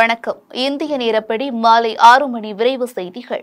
வணக்கம். இந்திய நேரப்படி மாலை ஆறு மணி விரைவு செய்திகள்.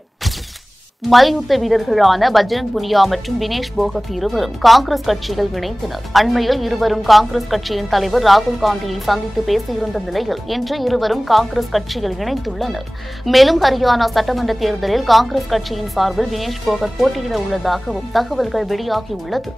மல்யுத்த வீரர்களான பஜ்ரங் புனியா மற்றும் வினேஷ் போகத் இருவரும் காங்கிரஸ் கட்சியில் இணைந்தனர். அண்மையில் இருவரும் காங்கிரஸ் கட்சியின் தலைவர் ராகுல் காந்தியை சந்தித்து பேசியிருந்த நிலையில் இன்று இருவரும் காங்கிரஸ் கட்சியில் இணைத்துள்ளனர் மேலும் ஹரியானா சட்டமன்ற தேர்தலில் காங்கிரஸ் கட்சியின் சார்பில் வினேஷ் போகத் போட்டியிட உள்ளதாகவும் தகவல்கள் வெளியாகியுள்ளது.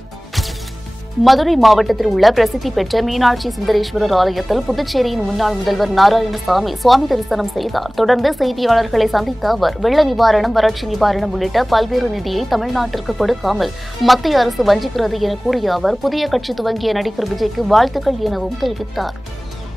மதுரை மாவட்டத்தில் உள்ள பிரசித்தி பெற்ற மீனாட்சி சுந்தரேஸ்வரர் ஆலயத்தில் புதுச்சேரியின் முன்னாள் முதல்வர் நாராயணசாமி சுவாமி தரிசனம் செய்தார். தொடர்ந்து செய்தியாளர்களை சந்தித்த அவர் வெள்ள நிவாரணம் வறட்சி நிவாரணம் உள்ளிட்ட பல்வேறு நிதியை தமிழ்நாட்டிற்கு கொடுக்காமல் மத்திய அரசு வஞ்சிக்கிறது என கூறிய அவர் புதிய கட்சி துவங்கிய நடிகர் விஜய்க்கு வாழ்த்துக்கள் எனவும் தெரிவித்தார்.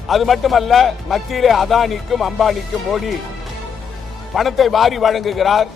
அது மட்டுமல்ல மத்தியிலே அதானிக்கும் அம்பானிக்கும் மோடி பணத்தை வாரி வழங்குகிறார்.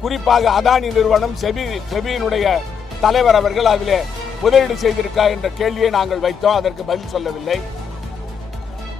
குறிப்பாக அதானி நிறுவனம் செபி செபியினுடைய தலைவர் அவர்கள் அதிலே முதலீடு செய்திருக்கா என்ற கேள்வியை நாங்கள் வைத்தோம். அதற்கு பதில் சொல்லவில்லை.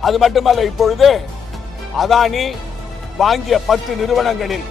அது மட்டுமல்ல இப்பொழுது அதானி வாங்கிய பத்து நிறுவனங்களில்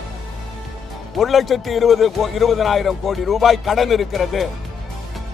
ஒரு லட்சத்தி இருபது கோ- இருபதனாயிரம் கோடி ரூபாய் கடன் இருக்கிறது.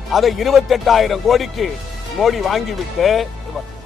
அதை இருபத்தெட்டாயிரம் கோடிக்கு மோடி வாங்கிவிட்டு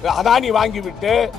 அதானி வாங்கிவிட்டு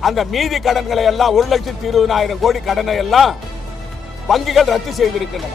அந்த மீதி கடன்களை எல்லாம் ஒரு லட்சத்தி இருபதாயிரம் கோடி கடனை எல்லாம் வங்கிகள் ரத்து செய்திருக்கின்றன.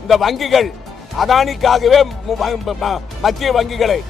இந்த வங்கிகள் அதானிக்காகவே மத்திய வங்கிகளை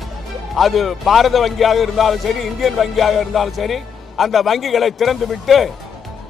அது பாரத வங்கியாக இருந்தாலும் சரி இந்தியன் வங்கியாக இருந்தாலும் சரி அந்த வங்கிகளை திறந்து விட்டு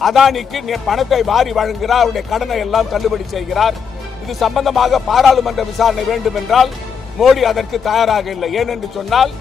அதானிக்கு பணத்தை வாரி வழங்குகிறார். அவருடைய கடனை எல்லாம் தள்ளுபடி செய்கிறார். இது சம்பந்தமாக பாராளுமன்ற விசாரணை வேண்டும் என்றால் மோடி அதற்கு தயாராக இல்லை. ஏனென்று சொன்னால்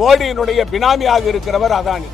மோடியினுடைய பினாமியாக இருக்கிறவர் அதானி.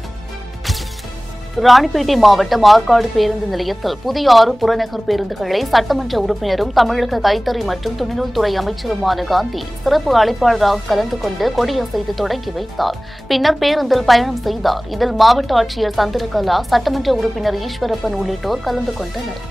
ராணிப்பேட்டை மாவட்டம் ஆற்காடு பேருந்து நிலையத்தில் புதிய ஆறு புறநகர் பேருந்துகளை சட்டமன்ற உறுப்பினரும் தமிழக கைத்தறி மற்றும் துணிநூல்துறை அமைச்சருமான காந்தி சிறப்பு அழைப்பாளராக கலந்து கொண்டு கொடியசைத்து தொடங்கி வைத்தார். பின்னர் பேருந்தில் பயணம் செய்தார். இதில் மாவட்ட ஆட்சியர் சந்திரகலா சட்டமன்ற உறுப்பினர் ஈஸ்வரப்பன் உள்ளிட்டோர் கலந்து கொண்டனர்.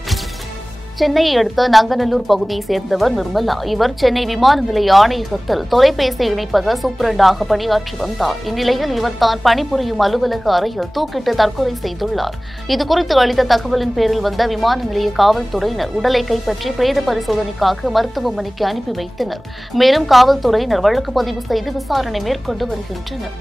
சென்னையை அடுத்த நங்கநல்லூர் பகுதியை சேர்ந்தவர் நிர்மலா. இவர் சென்னை விமான நிலைய ஆணையகத்தில் தொலைபேசி இணைப்பக சூப்பரண்டாக பணியாற்றி வந்தார். இந்நிலையில் இவர் தான் பணிபுரியும் அலுவலக அறையில் தூக்கிட்டு தற்கொலை செய்துள்ளார். இதுகுறித்து அளித்த தகவலின் பேரில் வந்த விமான நிலைய காவல்துறையினர் உடலை கைப்பற்றி பிரேத பரிசோதனைக்காக மருத்துவமனைக்கு அனுப்பி வைத்தனர். மேலும் காவல்துறையினர் வழக்கு பதிவு செய்து விசாரணை மேற்கொண்டு வருகின்றனர்.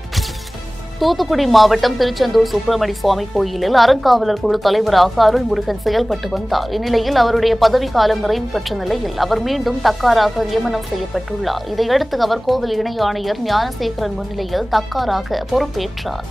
தூத்துக்குடி மாவட்டம் திருச்செந்தூர் சுப்பிரமணி சுவாமி கோயிலில் அறங்காவலர் குழு தலைவராக அருள்முருகன் செயல்பட்டு வந்தார். இந்நிலையில் அவருடைய பதவிக்காலம் நிறைவு பெற்ற நிலையில் அவர் மீண்டும் தக்காராக நியமனம் செய்யப்பட்டுள்ளார். இதையடுத்து அவர் கோவில் இணை ஆணையர் ஞானசேகரன் முன்னிலையில் தக்காராக பொறுப்பேற்றார்.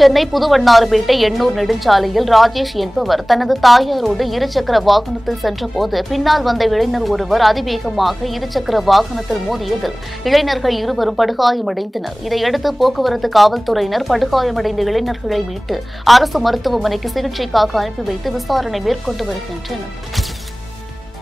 சென்னை புதுவண்ணாறுபேட்டை எண்ணூர் நெடுஞ்சாலையில் ராஜேஷ் என்பவர் தனது தாயாரோடு இருசக்கர வாகனத்தில் சென்றபோது பின்னால் வந்த இளைஞர் ஒருவர் அதிவேகமாக இருசக்கர வாகனத்தில் மோதியதில் இளைஞர்கள் இருவரும் படுகாயமடைந்தனர். இதையடுத்து போக்குவரத்து காவல்துறையினர் படுகாயமடைந்த இளைஞர்களை மீட்டு அரசு மருத்துவமனைக்கு சிகிச்சைக்காக அனுப்பி வைத்து விசாரணை மேற்கொண்டு வருகின்றனர்.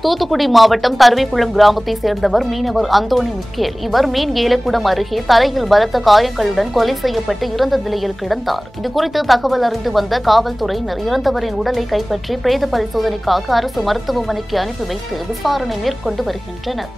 தூத்துக்குடி மாவட்டம் தருவிக்குளம் கிராமத்தை சேர்ந்தவர் மீனவர் அந்தோணி மிக்கேல் இவர் மீன் ஏலக்குடம் அருகே தலையில் பலத்த காயங்களுடன் கொலை செய்யப்பட்டு இறந்த நிலையில் கிடந்தார். இதுகுறித்து தகவல் அறிந்து வந்த காவல்துறையினர் இறந்தவரின் உடலை கைப்பற்றி பிரேத பரிசோதனைக்காக அரசு மருத்துவமனைக்கு அனுப்பி வைத்து விசாரணை மேற்கொண்டு வருகின்றனர்.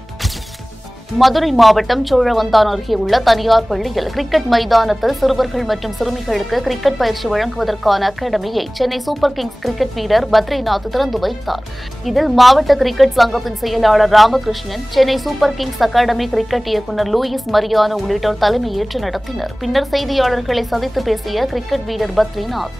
மதுரை மாவட்டம் சோழவந்தான் அருகே உள்ள தனியார் பள்ளியில் கிரிக்கெட் மைதானத்தில் சிறுவர்கள் மற்றும் சிறுமிகளுக்கு கிரிக்கெட் பயிற்சி வழங்குவதற்கான அகாடமியை சென்னை சூப்பர் கிங்ஸ் கிரிக்கெட் வீரர் பத்ரிநாத் திறந்து வைத்தார். இதில் மாவட்ட கிரிக்கெட் சங்கத்தின் செயலாளர் Ramakrishnan Chennai Super Kings Academy cricket இயக்குநர் லூயிஸ் மரியானோ உள்ளிட்டோர் தலைமையேற்று நடத்தினர். பின்னர் செய்தியாளர்களை சந்தித்து பேசிய கிரிக்கெட் வீரர் பத்ரிநாத்.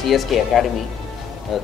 சிஎஸ்கே அகாடமி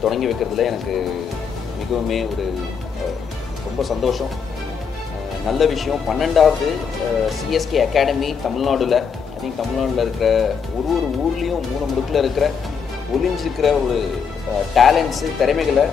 தொடங்கி வைக்கிறதுல எனக்கு மிகவுமே ஒரு ரொம்ப சந்தோஷம். நல்ல விஷயம். பன்னெண்டாவது சிஎஸ்கே அகாடமி தமிழ்நாடுல. ஐ திங்க் தமிழ்நாட்டில் இருக்கிற ஒரு ஒரு ஊர்லேயும் மூணு முடுக்கில் இருக்கிற ஒளிஞ்சிருக்கிற ஒரு டேலண்ட்ஸு திறமைகளை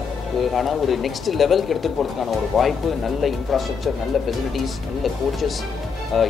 ஆனால் ஒரு நெக்ஸ்ட் லெவலுக்கு எடுத்துகிட்டு போகிறதுக்கான ஒரு வாய்ப்பு நல்ல இன்ஃப்ராஸ்ட்ரக்சர் நல்ல ஃபெசிலிட்டிஸ் நல்ல கோச்சஸ்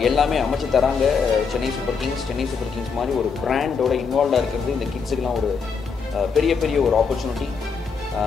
எல்லாமே அமைச்சு தராங்க. Chennai Super Kings Chennai Super Kings மாதிரி ஒரு பிராண்டோட இன்வால்வ்டாக இருக்கிறது இந்த கிட்ஸுக்கெலாம் ஒரு பெரிய பெரிய ஒரு ஆப்பர்ச்சுனிட்டி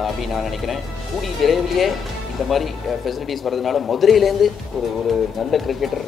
அப்படின்னு நான் நினைக்கிறேன். கூடி விரைவிலேயே இந்த மாதிரி ஃபெசிலிட்டிஸ் வர்றதுனால மதுரையிலேருந்து ஒரு ஒரு நல்ல கிரிக்கெட்டர்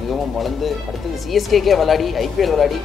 மிகவும் வளர்ந்து அடுத்தது சிஎஸ்கேக்கே விளாடி ஐபிஎல் விளாடி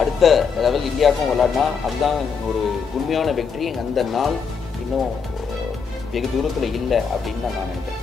அடுத்த லெவல் இந்தியாவுக்கும் விளாடினா அதுதான் ஒரு உண்மையான வெற்றி. அந்த நாள் இன்னும் வெகு தூரத்தில் இல்லை அப்படின்னு தான் நான் நினைக்கிறேன்.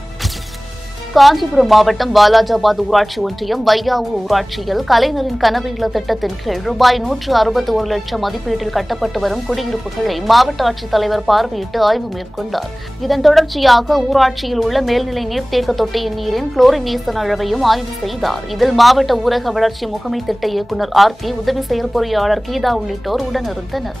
காஞ்சிபுரம் மாவட்டம் வாலாஜாபாத் ஊராட்சி ஒன்றியம் வையாவூர் ஊராட்சியில் கலைஞரின் கனவு இல்ல திட்டத்தின் கீழ் ரூபாய் நூற்று அறுபத்தி ஒரு லட்சம் மதிப்பீட்டில் கட்டப்பட்டு வரும் குடியிருப்புகளை மாவட்ட ஆட்சித்தலைவர் பார்வையிட்டு ஆய்வு மேற்கொண்டார். இதன் தொடர்ச்சியாக ஊராட்சியில் உள்ள மேல்நிலை நீர்த்தேக்க தொட்டியின் நீரின் குளோரினேசன் அளவையும் ஆய்வு செய்தார். இதில் மாவட்ட ஊரக வளர்ச்சி முகமை திட்ட இயக்குநர் ஆர்த்தி உதவி செயற்பொறியாளர் கீதா உள்ளிட்டோர் உடனிருந்தனர்.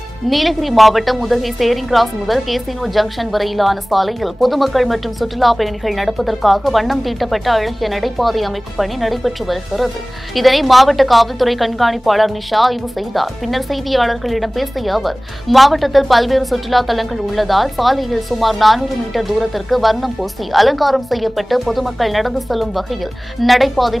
நீலகிரி மாவட்டம் உதகை சேரிங் கிராஸ் முதல் கேசினோ ஜங்ஷன் வரையிலான சாலையில் பொதுமக்கள் மற்றும் சுற்றுலா பயணிகள் நடப்பதற்காக வண்ணம் தீட்டப்பட்ட அழகிய நடைபாதை அமைக்கும் பணி நடைபெற்று வருகிறது. இதனை மாவட்ட காவல்துறை கண்காணிப்பாளர் நிஷா ஆய்வு செய்தார். பின்னர் செய்தியாளர்களிடம் பேசிய அவர் மாவட்டத்தில் பல்வேறு சுற்றுலா தலங்கள் உள்ளதால் சாலையில் சுமார் நானூறு மீட்டர் தூரத்திற்கு வர்ணம் பூசி அலங்காரம் செய்யப்பட்டு பொதுமக்கள் நடந்து செல்லும் வகையில் நடைபாதை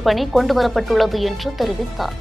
பணி கொண்டுவரப்பட்டுள்ளது என்று தெரிவித்தார்.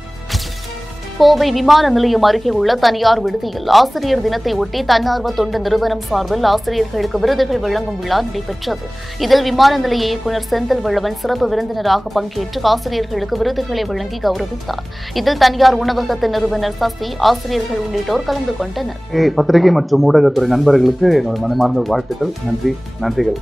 கோவை விமான நிலையம் அருகே உள்ள தனியார் விடுதியில் ஆசிரியர் தினத்தை ஒட்டி தன்னார்வ தொண்டு நிறுவனம் சார்பில் ஆசிரியர்களுக்கு விருதுகள் வழங்கும் விழா நடைபெற்றது. இதில் விமான நிலைய இயக்குநர் செந்தில் வள்ளவன் சிறப்பு விருந்தினராக பங்கேற்று ஆசிரியர்களுக்கு விருதுகளை வழங்கி கௌரவித்தார். இதில் தனியார் உணவகத்தின் நிறுவனர் சசி ஆசிரியர்கள் உள்ளிட்டோர் கலந்து கொண்டனர். பத்திரிகை மற்றும் ஊடகத்துறை நண்பர்களுக்கு என்னோட மனமார்ந்த வாழ்த்துக்கள் நன்றி நன்றிகள்.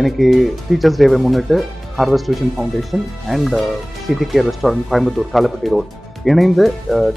இன்னைக்கு டீச்சர்ஸ் டேவை முன்னிட்டு harvest tuition foundation and CDK restaurant Coimbatore Kalappatti road இணைந்து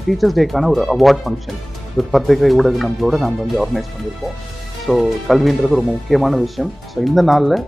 டீச்சர்ஸ் டேக்கான ஒரு அவார்ட் ஃபங்க்ஷன் ஒரு பத்திரிகை ஊடக நம்மளோட நம்ம வந்து ஆர்கனைஸ் பண்ணியிருக்கோம். ஸோ கல்வின்றது ரொம்ப முக்கியமான விஷயம். ஸோ இந்த நாளில்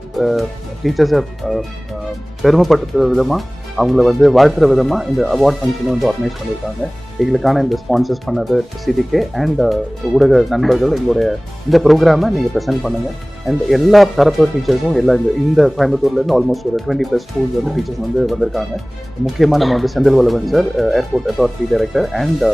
டீச்சர்ஸை பெருமைப்படுத்துகிற விதமாக அவங்கள வந்து வாழ்த்துற விதமாக இந்த அவார்ட் ஃபங்க்ஷனை வந்து ஆர்கனைஸ் பண்ணியிருக்காங்க எங்களுக்கான இந்த ஸ்பான்சர்ஸ் பண்ணது சிடிகே அண்ட் ஊடக நண்பர்கள் எங்களுடைய இந்த ப்ரோக்ராமை நீங்கள் ப்ரெசென்ட் பண்ணுங்கள் அண்ட் எல்லா தரப்பு டீச்சர்ஸும் எல்லா இந்த இந்த கோயம்புத்தூர்லேருந்து ஆல்மோஸ்ட் ஒரு டுவெண்ட்டி ப்ளஸ் ஸ்கூல்ஸ் வந்து டீச்சர்ஸ் வந்து வந்திருக்காங்க. முக்கியமாக நம்ம வந்து Senthil Vallavan sir airport authority director and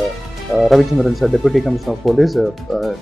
Ravichandran sir deputy commissioner of police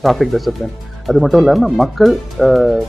traffic discipline அது மட்டும் இல்லாமல் மக்கள்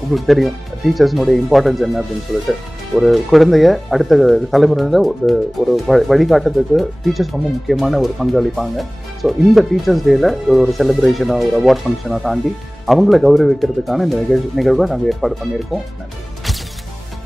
உங்களுக்கு தெரியும் டீச்சர்ஸ்னுடைய இம்பார்ட்டன்ஸ் என்ன அப்படின்னு சொல்லிட்டு. ஒரு குழந்தைய அடுத்த தலைமுறையில் ஒரு ஒரு வ- வழிகாட்டுறதுக்கு டீச்சர்ஸ் ரொம்ப முக்கியமான ஒரு பங்கு அளிப்பாங்க. ஸோ இந்த டீச்சர்ஸ் டேல ஒரு செலிப்ரேஷனாக ஒரு அவார்ட் ஃபங்க்ஷனாக தாண்டி அவங்கள கௌரவிக்கிறதுக்கான இந்த நிகழ்ச்சி நிகழ்வை நாங்கள் ஏற்பாடு பண்ணியிருக்கோம். நன்றி.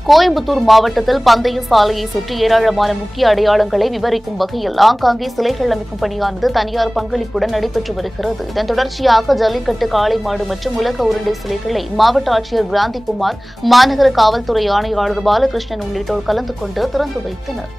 கோயம்புத்தூர் மாவட்டத்தில் பந்தய சாலையை சுற்றி ஏராளமான முக்கிய அடையாளங்களை விவரிக்கும் வகையில் ஆங்காங்கே சிலைகள் அமைக்கும் பணியானது தனியார் பங்களிப்புடன் நடைபெற்று வருகிறது. இதன் தொடர்ச்சியாக ஜல்லிக்கட்டு காளை மாடு மற்றும் உலக உருண்டை சிலைகளை மாவட்ட ஆட்சியர் கிராந்திகுமார் மாநகர காவல்துறை ஆணையாளர் பாலகிருஷ்ணன் உள்ளிட்டோர் கலந்து கொண்டு திறந்து வைத்தனர்.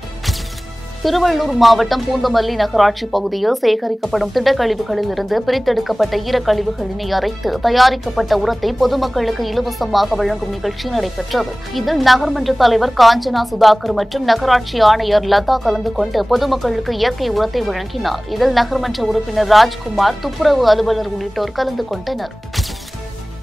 திருவள்ளூர் மாவட்டம் பூந்தமல்லி நகராட்சி பகுதியில் சேகரிக்கப்படும் திடக்கழிவுகளில் இருந்து பிரித்தெடுக்கப்பட்ட ஈரக்கழிவுகளினை அரைத்து தயாரிக்கப்பட்ட உரத்தை பொதுமக்களுக்கு இலவசமாக வழங்கும் நிகழ்ச்சி நடைபெற்றது. இதில் நகர்மன்ற தலைவர் காஞ்சனா சுதாகர் மற்றும் நகராட்சி ஆணையர் லதா கலந்து கொண்டு பொதுமக்களுக்கு இயற்கை உரத்தை வழங்கினார். இதில் நகர்மன்ற உறுப்பினர் ராஜ்குமார் துப்புரவு அலுவலர் உள்ளிட்டோர் கலந்து கொண்டனர்.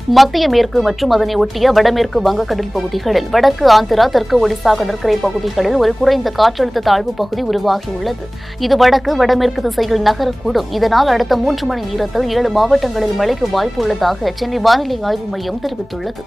மத்திய மேற்கு மற்றும் அதனை ஒட்டிய வடமேற்கு வங்கக்கடல் பகுதிகளில் வடக்கு ஆந்திரா தெற்கு ஒடிசா கடற்கரை பகுதிகளில் ஒரு குறைந்த காற்றழுத்த தாழ்வு பகுதி உருவாகியுள்ளது. இது வடக்கு வடமேற்கு திசையில் நகரக்கூடும். இதனால் அடுத்த மூன்று மணி நேரத்தில் ஏழு மாவட்டங்களில் மழைக்கு வாய்ப்பு உள்ளதாக சென்னை வானிலை ஆய்வு மையம் தெரிவித்துள்ளது.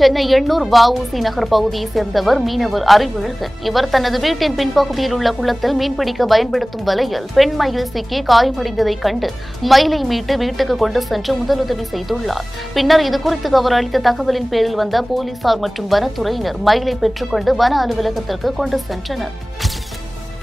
சென்னை எண்ணூர் வஉசி நகர் பகுதியைச் சேர்ந்தவர் மீனவர் அறிவழகன் இவர் தனது வீட்டின் பின்பகுதியில் உள்ள குளத்தில் மீன்பிடிக்க பயன்படுத்தும் வலையில் பெண் மயில் சிக்கி காயமடைந்ததைக் கண்டு மயிலை மீட்டு வீட்டுக்கு கொண்டு சென்று முதலுதவி செய்துள்ளார். பின்னர் இதுகுறித்து அவர் அளித்த தகவலின் பேரில் வந்த போலீசார் மற்றும் வனத்துறையினர் மயிலை பெற்றுக்கொண்டு வன அலுவலகத்திற்கு கொண்டு சென்றனர்.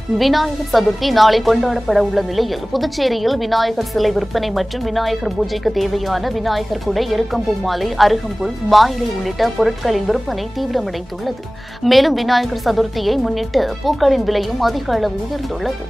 விநாயகர் சதுர்த்தி நாளை கொண்டாடப்பட உள்ள நிலையில் புதுச்சேரியில் விநாயகர் சிலை விற்பனை மற்றும் விநாயகர் பூஜைக்கு தேவையான விநாயகர் குடை எருக்கம்பூ மாலை அருகம்புல் மாயிலை உள்ளிட்ட பொருட்களின் விற்பனை தீவிரமடைந்துள்ளது. மேலும் விநாயகர் சதுர்த்தியை முன்னிட்டு பூக்களின் விலையும் அதிக அளவு உயர்ந்துள்ளது.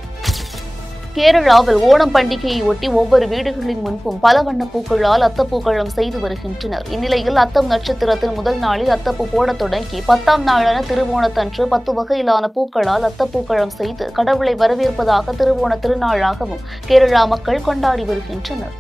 கேரளாவில் ஓணம் பண்டிகையை ஒட்டி ஒவ்வொரு வீடுகளின் முன்பும் பல வண்ண பூக்களால் அத்தப்பூக்களம் செய்து வருகின்றனர். இந்நிலையில் அத்தம் நட்சத்திரத்தின் முதல் நாளில் அத்தப்பூ போடத் தொடங்கி பத்தாம் நாளான திருவோணத்தன்று பத்து வகையிலான பூக்களால் அத்தப்பூக்களம் செய்து கடவுளை வரவேற்பதாக திருவோண திருநாளாகவும் கேரளா மக்கள் கொண்டாடி வருகின்றனர்.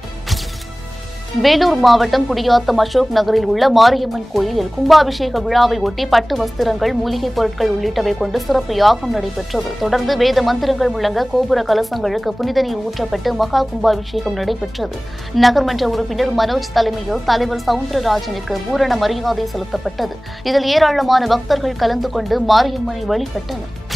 வேலூர் மாவட்டம் குடியாத்தம் அசோக் நகரில் உள்ள மாரியம்மன் கோயிலில் கும்பாபிஷேக விழாவை ஒட்டி பட்டு வஸ்திரங்கள் மூலிகைப் பொருட்கள் உள்ளிட்டவை கொண்டு சிறப்பு யாகம் நடைபெற்றது. தொடர்ந்து வேத மந்திரங்கள் முழங்க கோபுர கலசங்களுக்கு புனித நீர் ஊற்றப்பட்டு மகா கும்பாபிஷேகம் நடைபெற்றது. நகர்மன்ற உறுப்பினர் மனோஜ் தலைமையில் தலைவர் சவுந்தரராஜனுக்கு பூரண மரியாதை செலுத்தப்பட்டது. இதில் ஏராளமான பக்தர்கள் கலந்து கொண்டு மாரியம்மனை வழிபட்டனர்.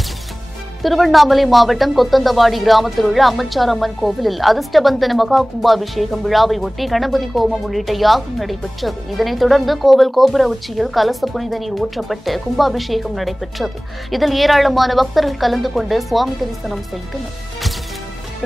திருவண்ணாமலை மாவட்டம் கொத்தந்தவாடி கிராமத்தில் உள்ள அம்மச்சார் அம்மன் கோவிலில் அதிர்ஷ்டபந்தன மகா கும்பாபிஷேகம் விழாவை ஒட்டி கணபதி ஹோமம் உள்ளிட்ட யாகம் நடைபெற்றது. இதனைத் தொடர்ந்து கோவில் கோபுர உச்சியில் கலச புனித நீர் ஊற்றப்பட்டு கும்பாபிஷேகம் நடைபெற்றது. இதில் ஏராளமான பக்தர்கள் கலந்து கொண்டு சுவாமி தரிசனம் செய்தனர்.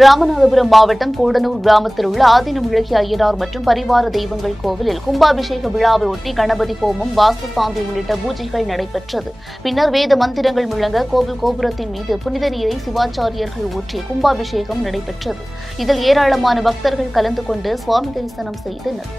ராமநாதபுரம் மாவட்டம் கூடனூர் கிராமத்தில் உள்ள ஆதினமிழகி ஐயனார் மற்றும் பரிவார தெய்வங்கள் கோவிலில் கும்பாபிஷேக விழாவை ஒட்டி கணபதி ஹோமம் வாஸ்து சாந்தி உள்ளிட்ட பூஜைகள் நடைபெற்றது. பின்னர் வேத மந்திரங்கள் முழங்க கோவில் கோபுரத்தின் மீது புனித நீரை சிவாச்சாரியர்கள் ஊற்றி கும்பாபிஷேகம் நடைபெற்றது. இதில் ஏராளமான பக்தர்கள் கலந்து கொண்டு சுவாமி தரிசனம் செய்தனர்.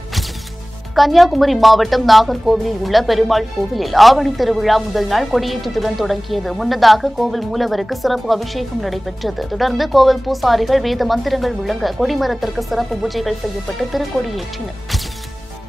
கன்னியாகுமரி மாவட்டம் நாகர்கோவிலில் உள்ள பெருமாள் கோவிலில் ஆவணி திருவிழா முதல் நாள் கொடியேற்றத்துடன் தொடங்கியது. முன்னதாக கோவில் மூலவருக்கு சிறப்பு அபிஷேகம் நடைபெற்றது. தொடர்ந்து கோவில் பூசாரிகள் வேத மந்திரங்கள் விளங்க கொடிமரத்திற்கு சிறப்பு பூஜைகள் செய்யப்பட்டு திருக்கொடியேற்றினர்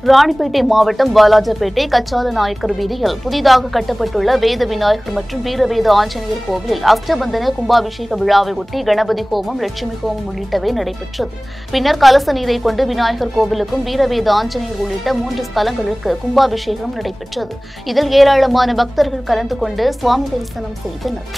ராணிப்பேட்டை மாவட்டம் வாலாஜப்பேட்டை கச்சால நாயக்கர் வீதியில் புதிதாக கட்டப்பட்டுள்ள வேத விநாயகர் மற்றும் வீரவேத ஆஞ்சநேயர் கோவிலில் அஷ்டபந்தன கும்பாபிஷேக விழாவை ஒட்டி கணபதி ஹோமம் லட்சுமி ஹோமம் உள்ளிட்டவை நடைபெற்றது. பின்னர் கலச நீரை கொண்டு விநாயகர் கோவிலுக்கும் வீரவேத ஆஞ்சநேயர் உள்ளிட்ட மூன்று ஸ்தலங்களுக்கு கும்பாபிஷேகம் நடைபெற்றது. இதில் ஏராளமான பக்தர்கள் கலந்து கொண்டு சுவாமி தரிசனம் செய்தனர்.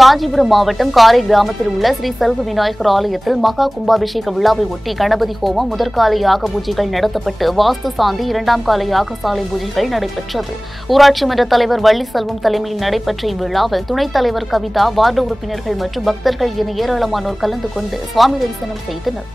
காஞ்சிபுரம் மாவட்டம் காரை கிராமத்தில் உள்ள ஸ்ரீ செல்வ விநாயகர் ஆலயத்தில் மகா கும்பாபிஷேக விழாவை ஒட்டி கணபதி ஹோமம் முதற்கால யாக பூஜைகள் நடத்தப்பட்டு வாஸ்து சாந்தி இரண்டாம் கால யாகசாலை பூஜைகள் நடைபெற்றது. ஊராட்சி மன்ற தலைவர் வள்ளி செல்வம் தலைமையில் நடைபெற்ற இவ்விழாவில் துணைத் தலைவர் கவிதா வார்டு உறுப்பினர்கள் மற்றும் பக்தர்கள் என ஏராளமானோர் கலந்து கொண்டு சுவாமி தரிசனம் செய்தனர்.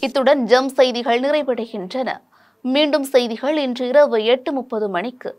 இத்துடன் ஜம் செய்திகள் நிறைவடைகின்றன. மீண்டும் செய்திகள் இன்று இரவு எட்டு முப்பது மணிக்கு.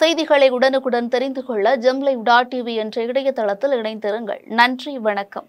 செய்திகளை உடனுக்குடன் தெரிந்து கொள்ள ஜம்லைவ் டாட் டிவி என்ற இணையதளத்தில் இணைந்திருங்கள். நன்றி வணக்கம்.